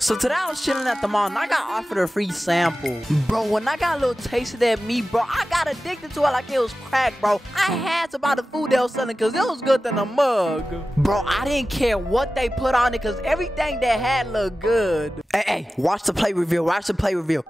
So today I was chilling at the mall and I got offered a free sample. Bro, when I got a little taste of that meat, bro, I got addicted to it like it was crack, bro. I had to buy the food they was selling because it was good than a mug. Bro, I didn't care what they put on it because everything they had looked good. Hey, hey, watch the play reveal, watch the play reveal.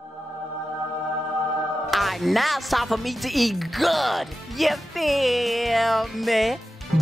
Alright, now it's time for me to eat good. You feel me?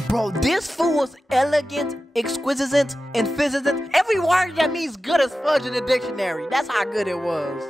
Bro, this food was elegant, exquisite, and fizzant. Every word that means good is fudge in the dictionary. That's how good it was.